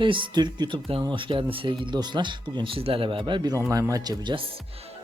PES Türk YouTube kanalına hoş geldiniz sevgili dostlar. Bugün sizlerle beraber bir online maç yapacağız.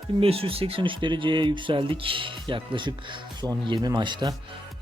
1583 dereceye yükseldik. Yaklaşık son 20 maçta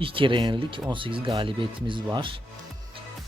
ilk kere yenildik. 18 galibiyetimiz var.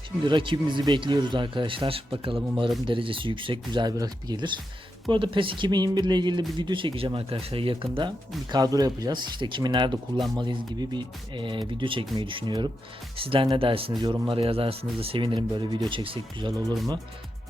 Şimdi rakibimizi bekliyoruz arkadaşlar. Bakalım umarım derecesi yüksek güzel bir rakip gelir. Bu arada PES 2021 ile ilgili bir video çekeceğim arkadaşlar yakında. Bir kadro yapacağız. İşte kimi nerede kullanmalıyız gibi bir e, video çekmeyi düşünüyorum. Sizler ne dersiniz? Yorumlara yazarsınız da sevinirim böyle video çeksek güzel olur mu?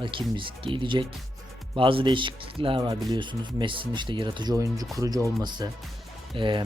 Rakibimiz gelecek. Bazı değişiklikler var biliyorsunuz. Messi'nin işte yaratıcı oyuncu kurucu olması. E,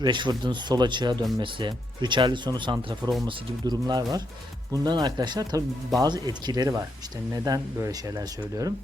Rashford'un sol açığa dönmesi, Richarlison'un santrafor olması gibi durumlar var. Bundan arkadaşlar tabi bazı etkileri var. İşte neden böyle şeyler söylüyorum.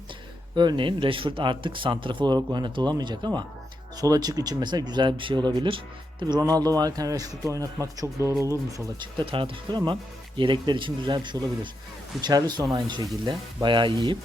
Örneğin Rashford artık santrafor olarak oynatılamayacak ama sol açık için mesela güzel bir şey olabilir. Tabi Ronaldo varken Rashford'u oynatmak çok doğru olur mu sol açıkta tartışılır ama yedekler için güzel bir şey olabilir. Richarlison aynı şekilde bayağı iyi.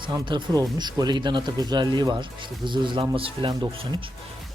Santrafor olmuş. Gole giden atak özelliği var. İşte hızı hızlanması filan 93.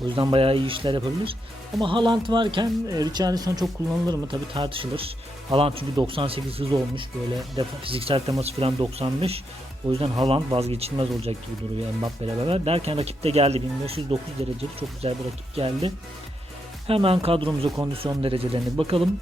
O yüzden bayağı iyi işler yapabilir. Ama Haaland varken e, Richarlison çok kullanılır mı? Tabi tartışılır. Haaland çünkü 98 hız olmuş. Böyle fiziksel teması filan 95. O yüzden Haaland vazgeçilmez olacak gibi duruyor Mbappe ile beraber. Derken rakip de geldi. 1509 dereceli çok güzel bir rakip geldi. Hemen kadromuza kondisyon derecelerine bakalım.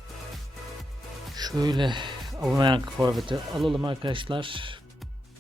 Şöyle Aubameyang forveti alalım arkadaşlar.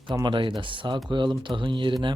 Kamerayı da sağ koyalım tahın yerine.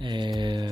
Ee,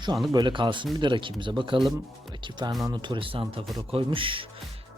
şu anlık böyle kalsın. Bir de rakibimize bakalım. Rakip Fernando Torres Santafor'a koymuş.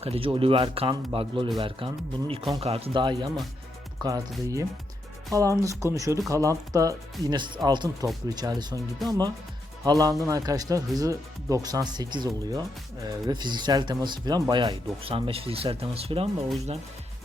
Kaleci Oliver Kahn, Baglo Oliver Kahn. Bunun ikon kartı daha iyi ama kartı da iyi. Haaland'ı konuşuyorduk. Haaland da yine altın toplu Richarlison gibi ama Haaland'ın arkadaşlar hızı 98 oluyor. Ee, ve fiziksel teması falan bayağı iyi. 95 fiziksel teması falan var. O yüzden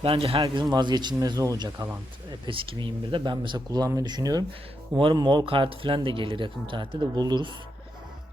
bence herkesin vazgeçilmezi olacak Haaland. E, PES 2021'de. Ben mesela kullanmayı düşünüyorum. Umarım mor kartı falan da gelir yakın tarihte de buluruz.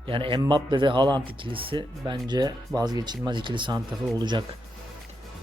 Yani Mbappe ve Haaland ikilisi bence vazgeçilmez ikili santrafor olacak.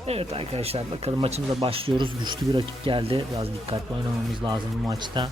Evet arkadaşlar bakalım maçımıza başlıyoruz. Güçlü bir rakip geldi. Biraz dikkatli oynamamız lazım bu maçta.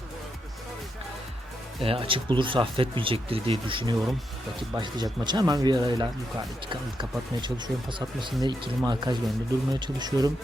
E, açık bulursa affetmeyecektir diye düşünüyorum. Rakip başlayacak maça hemen Vieira ile yukarıdaki kanalı kapatmaya çalışıyorum. Pas atmasın diye ikili markaj bölümünde durmaya çalışıyorum.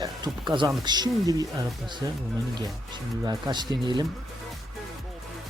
Evet, topu kazandık. Şimdi bir arapası Rummenigge. Şimdi ver kaç deneyelim.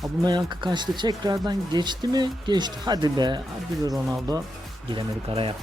Aubameyang kaçtı. Tekrardan geçti mi? Geçti. Hadi be. Hadi be Ronaldo. Giremedik araya.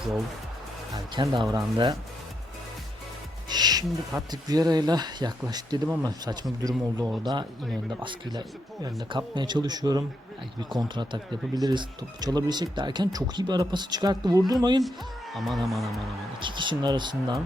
Erken davrandı. Şimdi Patrick Vieira ile yaklaştık dedim ama saçma bir durum oldu orada. Yine önde baskıyla önde kapmaya çalışıyorum. Belki bir kontra atak yapabiliriz. Topu çalabilecek derken çok iyi bir arapası çıkarttı. Vurdurmayın. Aman aman aman aman. İki kişinin arasından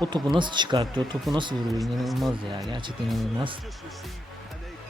o topu nasıl çıkartıyor? O topu nasıl vuruyor? İnanılmaz ya. Gerçekten inanılmaz.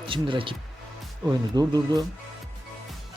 Şimdi rakip oyunu durdurdu.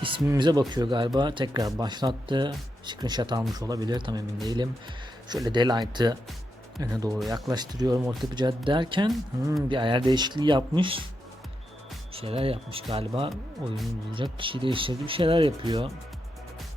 İsmimize bakıyor galiba. Tekrar başlattı. Screenshot almış olabilir. Tam emin değilim. Şöyle Delight'ı öne doğru yaklaştırıyorum orta yapacağız derken hmm, bir ayar değişikliği yapmış. Bir şeyler yapmış galiba. Oyunu bulacak kişiyi değiştirdi. Bir şeyler yapıyor.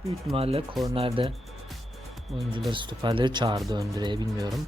Büyük ihtimalle kornerde oyuncuları stoperleri çağırdı ön direğe bilmiyorum.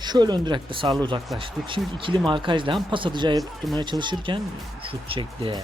Şöyle ön direkte sağla uzaklaştık. Şimdi ikili markajla hem pas atacağı yere tutmaya çalışırken şut çekti.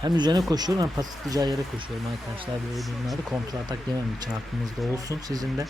Hem üzerine koşuyorum hem pas atacağı yere koşuyorum arkadaşlar. Böyle durumlarda kontrol atak yemem için aklınızda olsun sizin de.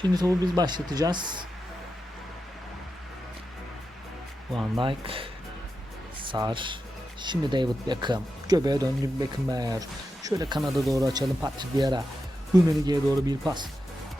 Şimdi topu biz başlatacağız. Van Dijk Sar Şimdi David Beckham. Göbeğe döndü Beckham Şöyle kanada doğru açalım Patrick Vieira. Rummenigge'ye doğru bir pas.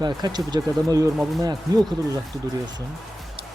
Ver kaç yapacak adam arıyorum Aubameyang Niye o kadar uzakta duruyorsun?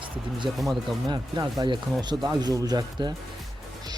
İstediğimiz yapamadık Aubameyang Biraz daha yakın olsa daha güzel olacaktı.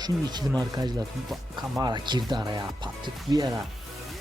Şimdi ikili markajla Kamara girdi araya. Patrick Vieira.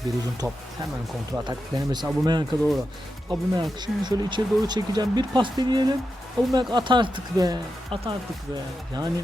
Bir uzun top. Hemen kontrol atak denemesi Aubameyang'a doğru. Aubameyang şimdi şöyle içeri doğru çekeceğim. Bir pas deneyelim Aubameyang at artık be at artık be. Yani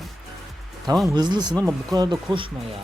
tamam hızlısın ama bu kadar da koşma ya.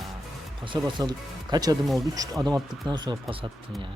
Pasa basalık kaç adım oldu? 3 adım attıktan sonra pas attın ya.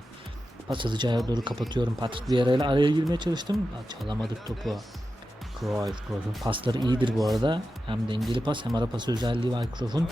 Pas atacağı doğru kapatıyorum. Patrick Vieira ile araya girmeye çalıştım. Çalamadık topu. Cruyff, Cruyff'un pasları iyidir bu arada. Hem dengeli pas hem ara pas özelliği var Cruyff'un.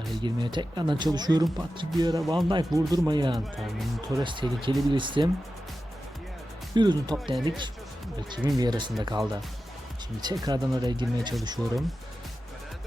Araya girmeye tekrardan çalışıyorum. Patrick Vieira, Van Dijk vurdurmayan. Fernando Torres tehlikeli bir isim. Uzun top denedik. Rakibin bir arasında kaldı. Şimdi tekrardan araya girmeye çalışıyorum.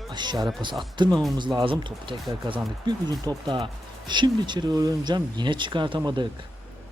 Aşağı pası attırmamamız lazım. Topu tekrar kazandık. Bir uzun top daha. Şimdi içeri oynayacağım. Yine çıkartamadık.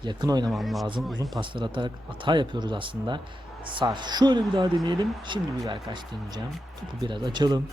Yakın oynamam lazım. Uzun paslar atarak hata yapıyoruz aslında. Sar. Şöyle bir daha deneyelim. Şimdi bir kaç deneyeceğim. Topu biraz açalım.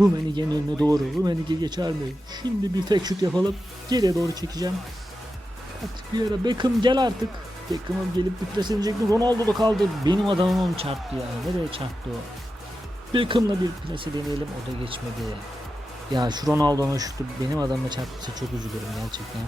Rummenigge'nin önüne doğru. Rummenigge geçer mi? Şimdi bir tek şut yapalım. Geriye doğru çekeceğim. Patrick Vieira. Beckham gel artık. Beckham'a gelip bir pres edecekti. Ronaldo da kaldı. Benim adamım onu çarptı ya. Nereye çarptı o? Beckham'la bir plase deneyelim. O da geçmedi. Ya şu Ronaldo'nun şutu benim adamıma çarptıysa çok üzülürüm gerçekten.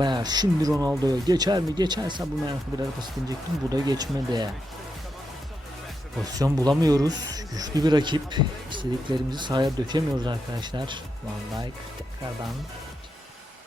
Eğer şimdi Ronaldo'ya geçer mi? Geçerse bu meraklı bir arabası diyecektim. Bu da geçmedi. Pozisyon bulamıyoruz. Güçlü bir rakip. İstediklerimizi sahaya dökemiyoruz arkadaşlar. Van Dijk tekrardan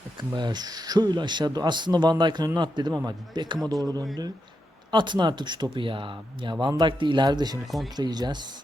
Beckham bayağı şöyle aşağı. Aslında Van Dijk'ın önüne at dedim ama Beckham'a doğru döndü. Atın artık şu topu ya. Ya Van Dijk de ileride şimdi kontra yiyeceğiz.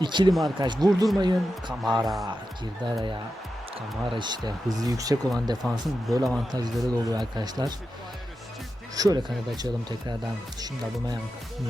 İkili markaj vurdurmayın. Kamara girdi araya. Kamara işte hızı yüksek olan defansın böyle avantajları da oluyor arkadaşlar. Şöyle kanadı açalım tekrardan. Şimdi Aubameyang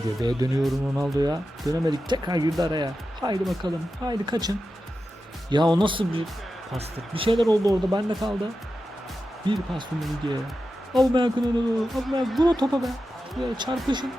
göbeğe dönüyorum Ronaldo'ya. Dönemedik tekrar girdi araya. Haydi bakalım. Haydi kaçın. Ya o nasıl bir pastır? Bir şeyler oldu orada bende kaldı. Bir pas diye. Aubameyang'ın önüne doğru. Vur o topa be. Ya çarpışın.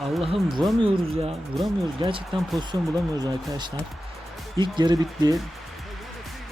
Allah'ım vuramıyoruz ya. Vuramıyoruz. Gerçekten pozisyon bulamıyoruz arkadaşlar. İlk yarı bitti.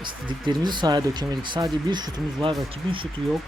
İstediklerimizi sahaya dökemedik. Sadece bir şutumuz var. Rakibin şutu yok.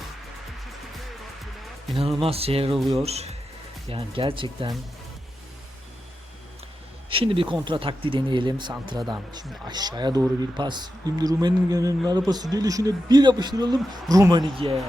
İnanılmaz şeyler oluyor. Yani gerçekten Şimdi bir kontra taktiği deneyelim Santra'dan. Şimdi aşağıya doğru bir pas. Şimdi Rummenigge'nin önüne arabası gelişine bir yapıştıralım. Rummenigge.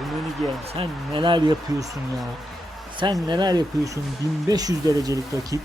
Rummenigge sen neler yapıyorsun ya. Sen neler yapıyorsun 1500 derecelik rakip.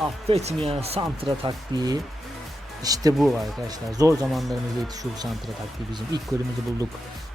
Affetmeyen Santra taktiği. İşte bu arkadaşlar. Zor zamanlarımızda yetişiyor santra taktiği bizim. İlk golümüzü bulduk.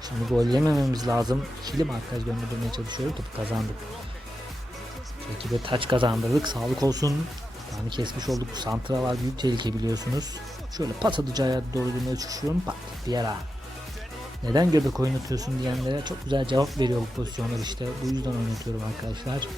Şimdi gol yemememiz lazım. İkili markaj göndermeye çalışıyorum. Topu kazandık. Rakibe taç kazandırdık. Sağlık olsun. Yani kesmiş olduk. Santra var. Büyük tehlike biliyorsunuz. Şöyle pas atacağı doğru girmeye çalışıyorum. Pat. Bir ara. Neden göbek oynatıyorsun diyenlere çok güzel cevap veriyor bu pozisyonlar işte. Bu yüzden oynatıyorum arkadaşlar.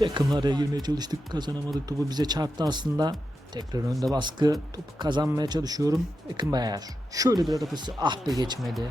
Beckham'la araya girmeye çalıştık. Kazanamadık. Topu bize çarptı aslında. Tekrar önde baskı. Topu kazanmaya çalışıyorum. Beckham Bayer. Şöyle bir arabası. Ah be geçmedi.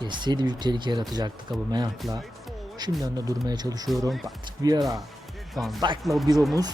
Geçseydi büyük tehlike yaratacaktık Aubameyang'la. Şimdi önde durmaya çalışıyorum. Patrick Vieira. Van Dijk'la bir omuz.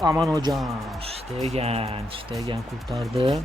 Aman hocam. Stegen. Stegen kurtardı.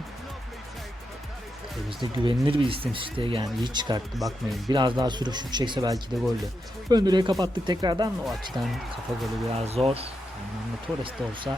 Elimizde güvenilir bir isim Stegen. iyi çıkarttı bakmayın. Biraz daha sürüp şut çekse belki de goldü. Ön direği kapattık tekrardan. O açıdan kafa golü biraz zor. Anlamda Torres de olsa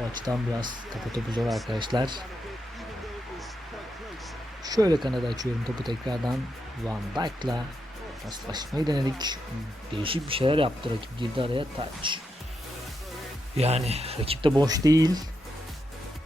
o açıdan biraz kafa topu zor arkadaşlar. Şöyle kanada açıyorum topu tekrardan. Van Dijk'la paslaşmayı denedik. Değişik bir şeyler yaptı rakip girdi araya touch. Yani rakip de boş değil.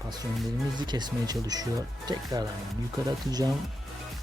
Pas yönlerimizi kesmeye çalışıyor. Tekrardan yukarı atacağım.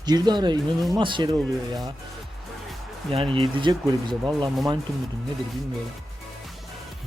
Girdi araya inanılmaz şeyler oluyor ya. Yani yedirecek golü bize. Vallahi momentum mudur nedir bilmiyorum.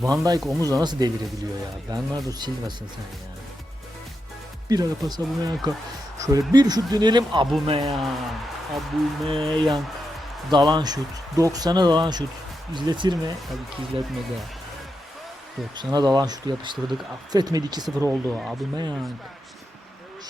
Van Dijk omuzla nasıl devirebiliyor ya? Bernardo Silva'sın sen ya. Bir ara pas Aubameyang'a. Şöyle bir şut deneyelim. Aubameyang. Aubameyang. Dalan şut. 90'a dalan şut. İzletir mi? Tabii ki izletmedi. 90'a dalan şutu yapıştırdık. Affetmedi 2-0 oldu. Aubameyang.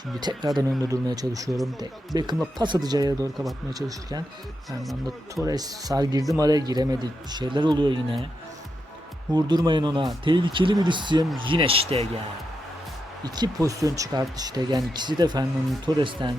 Şimdi tekrardan önde durmaya çalışıyorum. Beckham'la pas atacağı doğru kapatmaya çalışırken yandan Torres sar girdim araya giremedik. Bir şeyler oluyor yine. Vurdurmayın ona. Tehlikeli bir isim. Yine Stegen. İki pozisyon çıkarttı Stegen. İkisi de Fernando Torres'ten.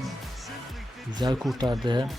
Güzel kurtardı.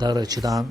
Dar açıdan.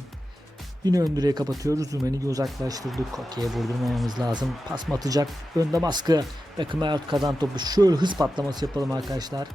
Yine ön direği kapatıyoruz. Rummenigge uzaklaştırdık. Koke'ye vurdurmamamız lazım. Pas mı atacak? Önde baskı. Beckham Ayart kazan topu. Şöyle hız patlaması yapalım arkadaşlar.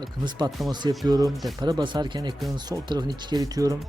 Bakın hız patlaması yapıyorum. Depara basarken ekranın sol tarafını iki kere itiyorum.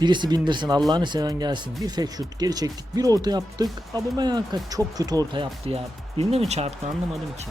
Birisi bindirsin Allah'ını seven gelsin. Bir fake shoot geri çektik. Bir orta yaptık. Aubameyang çok kötü orta yaptı ya. Birine mi çarptı anlamadım ki.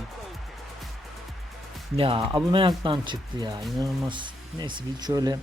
Ya Aubameyang'dan çıktı ya. İnanılmaz. Neyse bir şöyle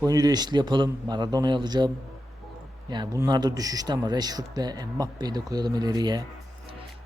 oyuncu değişikliği yapalım. Maradona'yı alacağım. Yani bunlar da düşüşte ama Rashford ve Mbappe'yi de koyalım ileriye.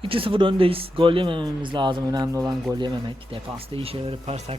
2-0 öndeyiz. Gol yemememiz lazım. Önemli olan gol yememek. Defansta iyi şeyler yaparsak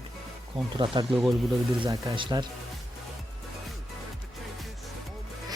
kontra atakla gol bulabiliriz arkadaşlar.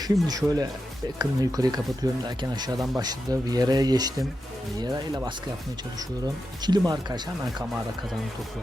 Şimdi şöyle Beckham'la yukarıyı kapatıyorum derken aşağıdan başladı. Vieira'ya geçtim. Vieira ile baskı yapmaya çalışıyorum. İkili markaj hemen Kamara kazandı topu.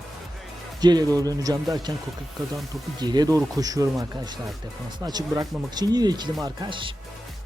Geriye doğru döneceğim derken Kokak kazan topu geriye doğru koşuyorum arkadaşlar. Defansını açık bırakmamak için yine ikili markaj.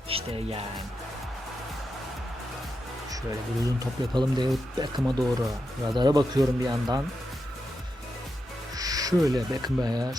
İşte yani. Şöyle bir uzun top yapalım David Beckham'a doğru. Radara bakıyorum bir yandan. Şöyle Beckham Bayer.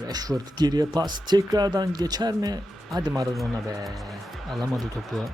Rashford geriye pas. Tekrardan geçer mi? Hadi Maradona be. Alamadı topu.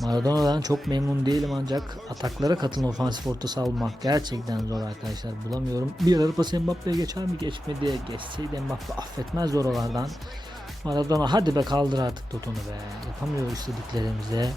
Maradona'dan çok memnun değilim ancak ataklara katılın ofansif orta saha gerçekten zor arkadaşlar bulamıyorum. Bir ara pası Mbappe'ye geçer mi geçmedi geçseydi Mbappe affetmez oralardan. Maradona hadi be kaldır artık totunu be yapamıyor istediklerimize.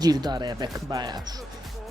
Girdi araya Beckenbauer.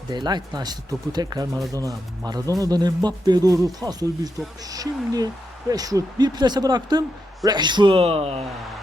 Delight'la açtı topu tekrar Maradona. Maradona'dan Mbappe'ye doğru fasol bir top. Şimdi Rashford bir plase bıraktım. Rashford.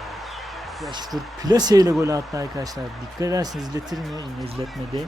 Rashford plase ile gol attı arkadaşlar. Dikkat ederseniz izletir mi? Yine izletmedi.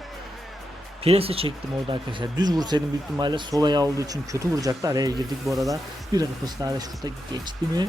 Plase çektim orada arkadaşlar. Düz vursaydım büyük ihtimalle sol ayağı olduğu için kötü vuracaktı. Araya girdik bu arada. Bir ara daha Rashford'a geçti mi?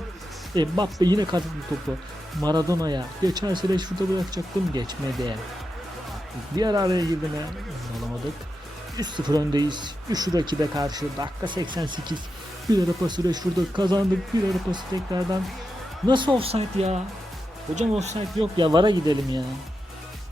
Mbappe yine kazandı topu. Maradona'ya. Geçerse Rashford'a bırakacaktım. Geçmedi. Bir ara araya girdi mi? Alamadık. 3-0 öndeyiz. 3 rakibe karşı. Dakika 88. Bir ara pası Rashford'a kazandık. Bir ara pası tekrardan. Nasıl offside ya? Hocam offside yok ya. Vara gidelim ya.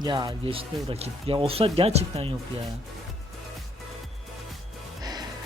Ya geçti rakip. Ya offside gerçekten yok ya.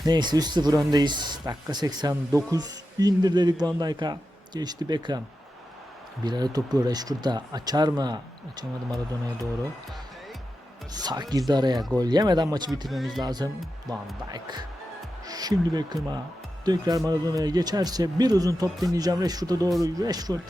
Neyse 3-0 öndeyiz. Dakika 89. İndir dedik Van Dijk'a. Geçti Beckham. Bir ara topu Rashford'a açar mı? Açamadı Maradona'ya doğru. Sağ girdi araya. Gol yemeden maçı bitirmemiz lazım. Van Dijk. Şimdi Beckham'a. Tekrar Maradona'ya geçerse bir uzun top deneyeceğim Rashford'a doğru. Rashford.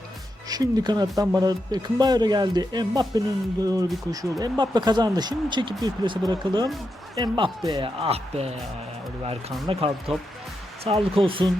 Şimdi kanattan bana Beckenbauer'a geldi. Mbappe'nin doğru bir koşu. Mbappe kazandı. Şimdi çekip bir plase bırakalım. Mbappe. Ah be. Oliver Kahn'da kaldı top. Sağlık olsun.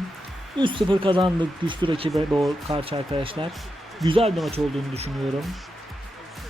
3-0 kazandık güçlü rakibe doğru karşı arkadaşlar. Güzel bir maç olduğunu düşünüyorum.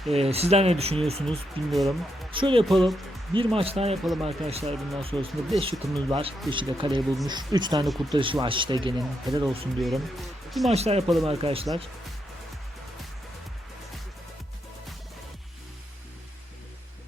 Ee, sizler ne düşünüyorsunuz bilmiyorum. Şöyle yapalım. Bir maç daha yapalım arkadaşlar bundan sonrasında 5 şutumuz var. 5'i de kaleye bulmuş. 3 tane kurtarışı var Stegen'in. Helal olsun diyorum. Bir maç daha yapalım arkadaşlar.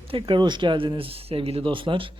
Tekrar hoş geldiniz sevgili dostlar.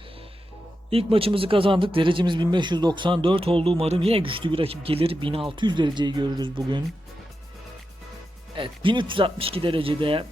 İlk maçımızı kazandık. Derecemiz 1594 oldu. Umarım yine güçlü bir rakip gelir. 1600 dereceyi görürüz bugün. Evet 1362 derecede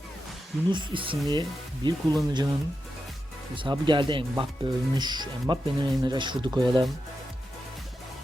Yunus isimli bir kullanıcının hesabı geldi. Mbappe ölmüş. Mbappe'nin önüne Rashford'u koyalım.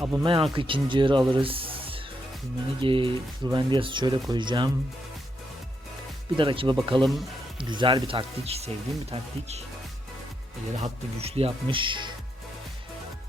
Aubameyang ikinci yarı alırız. Ruben Dias'ı şöyle koyacağım. Bir de rakibe bakalım. Güzel bir taktik. Sevdiğim bir taktik. İleri hattı güçlü yapmış.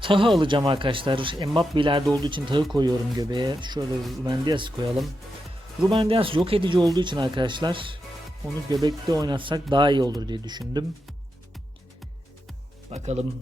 Tahı alacağım arkadaşlar. Mbappe ileride olduğu için tahı koyuyorum göbeğe. Şöyle Ruben Dias'ı koyalım. Ruben Dias yok edici olduğu için arkadaşlar onu göbekte oynatsak daha iyi olur diye düşündüm. Bakalım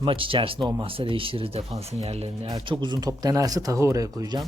maç içerisinde olmazsa değiştiririz defansın yerlerini. Eğer çok uzun top denerse tahı oraya koyacağım.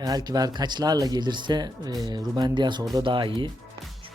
Eğer ki ver kaçlarla gelirse e, Ruben Dias orada daha iyi.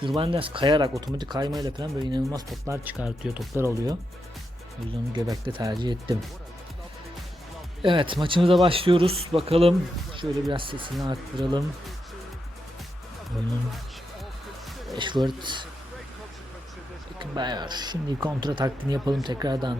Dias kayarak otomatik kaymayla falan böyle inanılmaz toplar çıkartıyor, toplar oluyor. O yüzden onu göbekte tercih ettim. Evet maçımıza başlıyoruz. Bakalım şöyle biraz sesini arttıralım. Oyunun Rashford Beckenbauer. Şimdi kontra taktiğini yapalım tekrardan.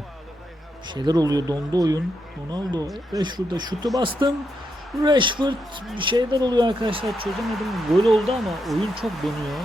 Bir şeyler oluyor dondu oyun. Ronaldo Rashford'a şutu bastım. Rashford bir şeyler oluyor arkadaşlar çözemedim. Gol oldu ama oyun çok donuyor.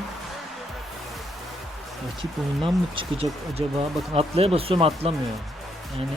Rakip oyundan mı çıkacak acaba? Bakın atlaya basıyorum atlamıyor. Yani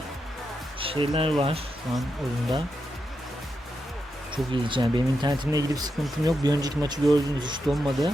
şeyler var şu an oyunda. Çok ilginç yani benim internetimle ilgili bir sıkıntım yok. Bir önceki maçı gördüğünüz hiç donmadı.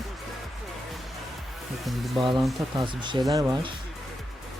Bakın bir bağlantı hatası bir şeyler var.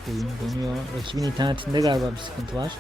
Oyun donuyor. Rakibin internetinde galiba bir sıkıntı var.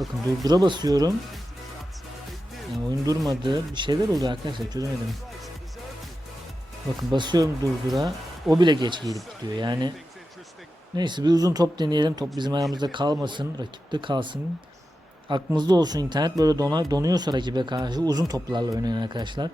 Bakın durdura basıyorum. Yani oyun durmadı. Bir şeyler oluyor arkadaşlar çözemedim. Bakın basıyorum durdura. O bile geç gelip gidiyor yani. Neyse bir uzun top deneyelim. Top bizim ayağımızda kalmasın. Rakipte kalsın. Aklımızda olsun internet böyle donar, donuyorsa rakibe karşı uzun toplarla oynayın arkadaşlar.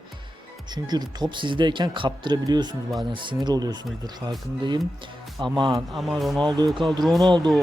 Çünkü top sizdeyken kaptırabiliyorsunuz bazen sinir oluyorsunuzdur farkındayım. Aman aman Ronaldo'yu kaldı Ronaldo.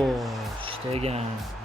Stegen.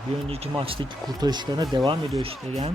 Bir önceki maçtaki kurtarışlarına devam ediyor Stegen.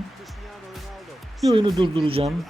Bir oyunu durduracağım.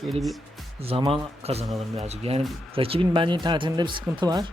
Şöyle bir zaman kazanalım birazcık. Yani rakibin bence internetinde bir sıkıntı var.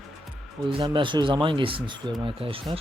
O yüzden ben şöyle zaman geçsin istiyorum arkadaşlar.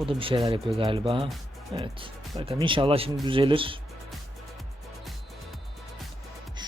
O da bir şeyler yapıyor galiba. Evet. Bakalım inşallah şimdi düzelir.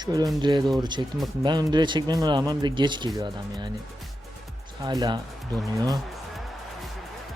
Şöyle ön doğru çektim. Bakın ben ön direğe çekmeme rağmen bir de geç geliyor adam yani. Hala donuyor.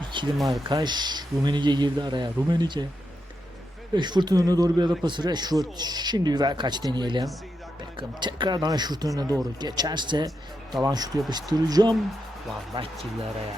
İkili markaj. Rumenige girdi araya. Rumenige. Rashford'un önüne doğru bir ara pası. Rashford. Şimdi bir ver kaç deneyelim. Beckham tekrardan Rashford'un önüne doğru geçerse dalan şut yapıştıracağım. Van Dijk girdi araya.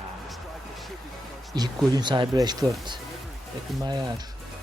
İlk golün sahibi Rashford. Beckham Bayer.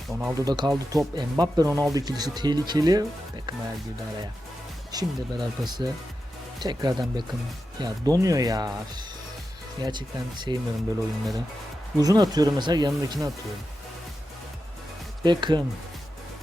Ronaldo'da kaldı top. Mbappe Ronaldo ikilisi tehlikeli. Beckham Bayer girdi araya. Şimdi Beral pası. Tekrardan Beckham. Ya donuyor ya. Gerçekten sevmiyorum böyle oyunları. Uzun atıyorum mesela yanındakini atıyorum. Beckham.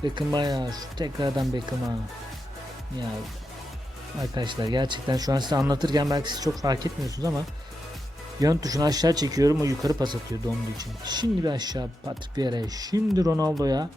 Beckham bayağı tekrardan Beckham'a. Ya arkadaşlar gerçekten şu an size anlatırken belki siz çok fark etmiyorsunuz ama yön tuşunu aşağı çekiyorum o yukarı pas atıyor donduğu için. Şimdi bir aşağı Patrick Vieira. Şimdi Ronaldo'ya.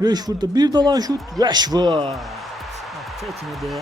Rashford'da bir dalan şut. Rashford. Affetmedi.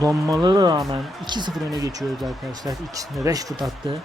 Donmalara rağmen 2-0 öne geçiyoruz arkadaşlar. İkisini Rashford attı.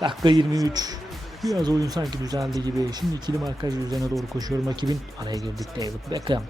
Dakika 23. Biraz oyun sanki düzeldi gibi. Şimdi ikili markaj üzerine doğru koşuyorum. Rakibin araya girdik David Beckham.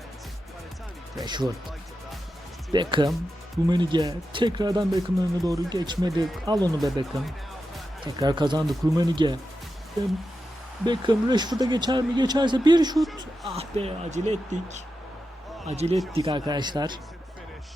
Rashford. Beckham. Rumenige. Tekrardan Beckham'ın önüne doğru geçmedik. Al onu be Beckham. Tekrar kazandık Rumenige. Beckham- Rashford'a geçer mi? Geçerse bir şut. Ah be acele ettik. Acele ettik arkadaşlar.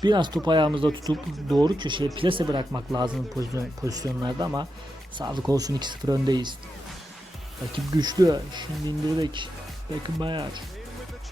Biraz top ayağımızda tutup doğru köşeye plase bırakmak lazım pozisyon, pozisyonlarda ama sağlık olsun 2-0 öndeyiz. Rakip güçlü. Şimdi indirdik. Beckham Bayer.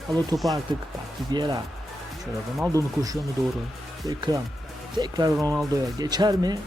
Al topu artık. Patrick Vieira. Şöyle Ronaldo'nun koşuyor mu doğru? Beckham. Tekrar Ronaldo'ya. Geçer mi?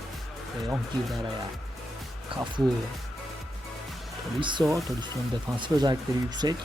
De Jong girdi araya. Cafu. Tolisso. Tolisso'nun defansif özellikleri yüksek.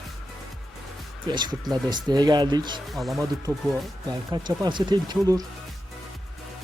Rashford'la desteğe geldik. Alamadık topu. Berkat yaparsa tehlike olur.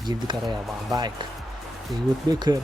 Girdik araya Van Dijk. David Beckham.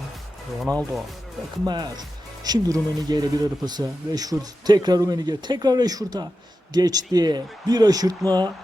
Ronaldo. Beckham Bayer. Şimdi Rumenige ile bir ara pası. Rashford. Tekrar Rumenige. Tekrar Rashford'a. Geçti. Bir aşırtma.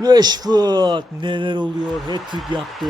Rashford. Neler oluyor? Hat-trick yaptı.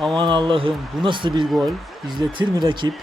Aman Allah'ım. Bu nasıl bir gol? İzletir mi rakip?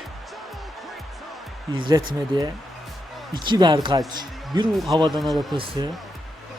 İzletmedi. İki ver kaç. Bir havadan arapası.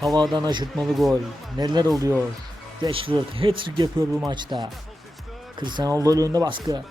Havadan aşırtmalı gol. Neler oluyor? Rashford hat-trick yapıyor bu maçta. Cristiano Ronaldo önünde baskı.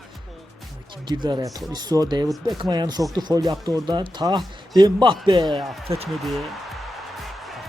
Kim girdi araya? Tolisso, David Beckham ayağını soktu. Foul yaptı orada. Ta Mbappe affetmedi.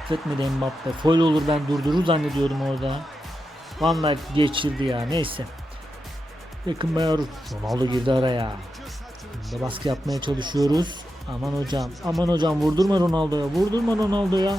Affetmedi Mbappe. Foul olur ben durdurur zannediyordum orada. Van Dijk geçildi ya. Neyse. Beckham Bayer. Ronaldo girdi araya. Şimdi baskı yapmaya çalışıyoruz. Aman hocam. Aman hocam vurdurma Ronaldo'ya. Vurdurma Ronaldo'ya.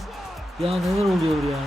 Ya neler oluyor ya?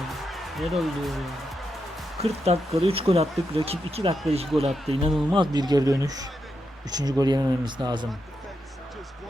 Neler oluyor ya? 40 dakikada 3 gol attık. Rakip 2 dakikada 2 gol attı. İnanılmaz bir geri dönüş. Üçüncü gol yemememiz lazım.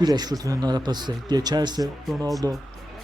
Bir Rashford'un önüne arapası. Geçerse Ronaldo.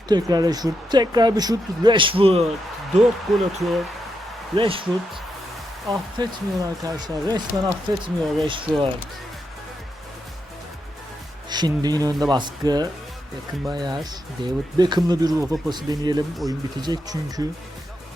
Tekrar Rashford. Tekrar bir şut. Rashford. 4 gol atıyor. Rashford. Affetmiyor arkadaşlar. Resmen affetmiyor Rashford. Şimdi yine önde baskı. Beckham Bayer. David Beckham'la bir ruh pası deneyelim. Oyun bitecek çünkü.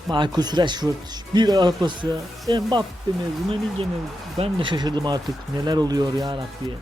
Marcus Rashford bir ara pası. Mbappe mi? Rumenige mi? Ben de şaşırdım artık. Neler oluyor ya Rabbi.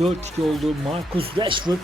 4-2 oldu. Marcus Rashford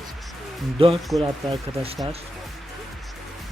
4 gol attı arkadaşlar.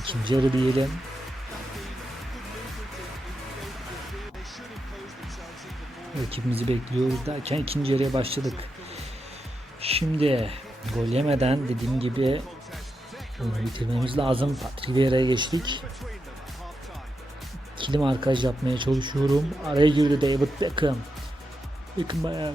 İkinci yarı diyelim. Rakibimizi bekliyoruz derken ikinci yarıya başladık. Şimdi gol yemeden dediğim gibi bitirmemiz lazım. Patrick Vieira'ya geçtik. İkili markaj yapmaya çalışıyorum. Araya girdi David Beckham. Beckham Bayer.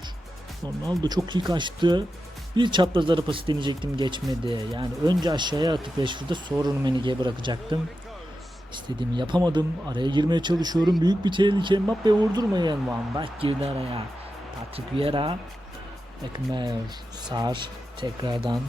Ronaldo çok iyi kaçtı. Bir çaprazları pası deneyecektim geçmedi. Yani önce aşağıya atıp Rashford'a sonra Rummenigge'ye bırakacaktım. İstediğimi yapamadım. Araya girmeye çalışıyorum. Büyük bir tehlike. Mbappe vurdurmayın. Van Dijk girdi araya. Patrick Vieira. Beckham Bayer. Sar. Tekrardan.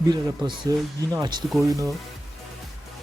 Bir ara pası. Yine açtık oyunu.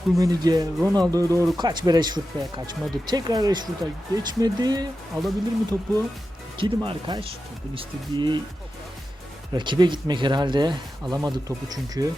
Rumenige Ronaldo'ya doğru kaç be Rashford be kaçmadı. Tekrar Rashford'a geçmedi. Alabilir mi topu? İkili markaj. Topun istediği rakibe gitmek herhalde. Alamadık topu çünkü.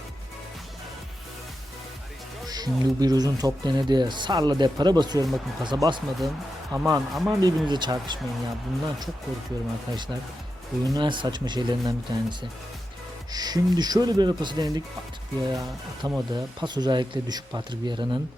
Şimdi bir uzun top denedi. Sarla de para basıyorum bakın pasa basmadım. Aman aman birbirinize çarpışmayın ya. Bundan çok korkuyorum arkadaşlar. Oyunun en saçma şeylerinden bir tanesi. Şimdi şöyle bir ara pası denedik. Patrick atamadı. Pas özellikle düşük Patrick Vieira'nın.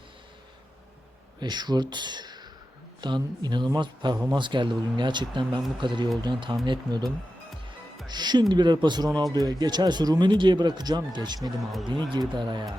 Rashford. Rashford'dan inanılmaz bir performans geldi bugün. Gerçekten ben bu kadar iyi olacağını tahmin etmiyordum. Şimdi bir pası Ronaldo'ya. Geçerse Rummenigge'ye bırakacağım. Geçmedi Maldini girdi araya.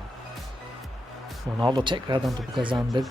Ronaldo tekrardan topu kazandık.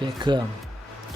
Beckham.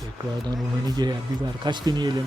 Tekrardan Rummenigge'ye bir ver. Kaç deneyelim.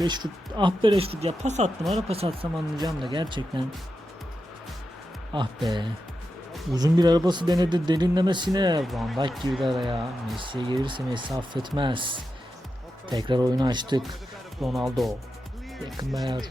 Rashford. Ah be Rashford ya pas attım. Ara pas atsam anlayacağım da gerçekten. Ah be. Uzun bir arabası denedi derinlemesine. Van Dijk girdi araya. Messi'ye gelirse Messi affetmez. Tekrar oyunu açtık. Ronaldo. Beckenbauer.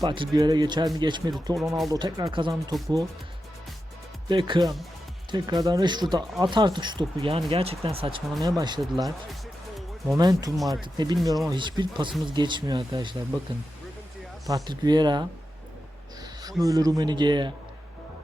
Patrick Vieira geçer mi geçmedi. Ronaldo tekrar kazandı topu. Beckham. Tekrardan Rashford'a at artık şu topu. Yani gerçekten saçmalamaya başladılar. Momentum artık ne bilmiyorum ama hiçbir pasımız geçmiyor arkadaşlar. Bakın. Patrick Vieira. Şöyle Rummenigge'ye.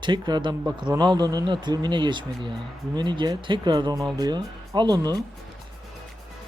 Tekrardan bak Ronaldo'nun önüne atıyorum yine geçmedi ya. Rummenigge tekrar Ronaldo'ya. Al onu.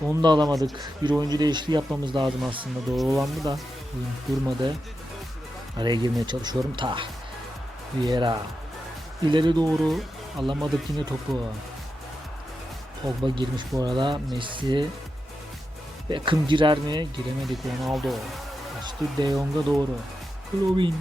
Onu da alamadık. Bir oyuncu değişikliği yapmamız lazım aslında. Doğru olan bu da. Durmadı. Araya girmeye çalışıyorum. Ta. Vieira. İleri doğru. Alamadık yine topu. Pogba girmiş bu arada. Messi. Beckham girer mi? Giremedik Ronaldo. Açtı De Jong'a doğru. Klovin.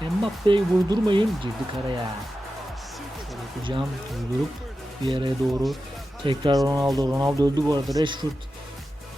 Mbappe'yi vurdurmayın. Girdik araya. Şöyle yapacağım. Durdurup bir yere doğru. Tekrar Ronaldo. Ronaldo öldü bu arada. Rashford.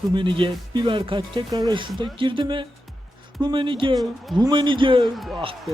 Rummenigge. Biber kaç. Tekrar Rashford'a girdi mi? Rummenigge. Rummenigge. Ah be.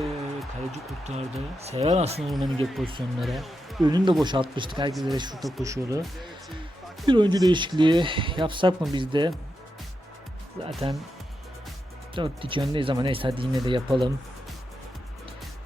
Kaleci kurtardı. Sever aslında Rummenigge pozisyonları. Önünü de boşaltmıştık. Herkes de Rashford'a koşuyordu. Bir oyuncu değişikliği yapsak mı biz de? Zaten 4-2 öndeyiz ama neyse hadi yine de yapalım.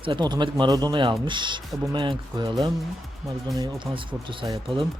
Zaten otomatik Maradona'yı almış. Aubameyang'ı koyalım. Maradona'yı ofansif orta saha yapalım.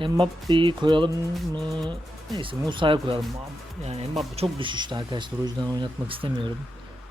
Mbappe'yi koyalım mı? Neyse Musa'ya koyalım. Yani Mbappe çok düşüştü arkadaşlar. O yüzden oynatmak istemiyorum.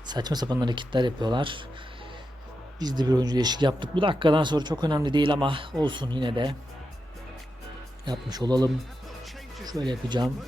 Saçma sapan hareketler yapıyorlar. Biz de bir oyuncu değişik yaptık. Bu dakikadan sonra çok önemli değil ama olsun yine de. Yapmış olalım. Şöyle yapacağım.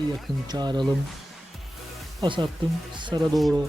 Bir yakın çağıralım. Pas attım. Sara doğru.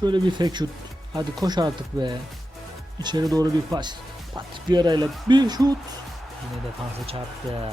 Şöyle bir fake shoot. Hadi koş artık be. İçeri doğru bir pas. Patrick Vieira ile bir şut. Yine defansa çarptı.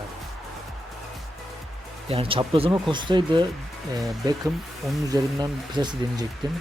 Yani çaprazıma koşsaydı e, Beckham onun üzerinden plası deneyecektim.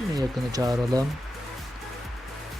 Yine yakını çağıralım.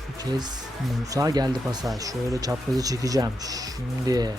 Bu kez Musa geldi pasa. Şöyle çaprazı çekeceğim. Şimdi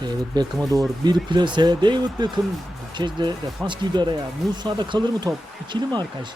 David Beckham'a doğru bir plase. David Beckham bu kez de defans girdi araya. Musa'da kalır mı top? İkili mi arkadaş?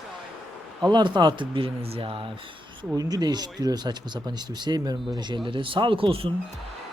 Allah artık biriniz ya. Üf, oyuncu değiştiriyor saçma sapan işte. Sevmiyorum böyle şeyleri. Sağlık olsun.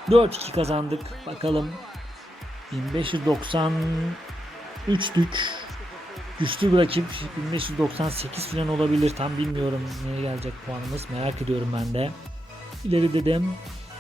4-2 kazandık. Bakalım. 1593'lük. Güçlü bir rakip. 1598 falan olabilir. Tam bilmiyorum neye gelecek puanımız. Merak ediyorum ben de. İleri dedim.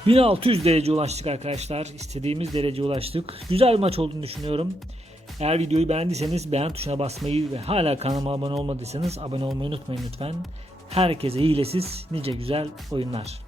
1600 derece ulaştık arkadaşlar. İstediğimiz derece ulaştık. Güzel bir maç olduğunu düşünüyorum. Eğer videoyu beğendiyseniz beğen tuşuna basmayı ve hala kanalıma abone olmadıysanız abone olmayı unutmayın lütfen. Herkese hilesiz nice güzel oyunlar.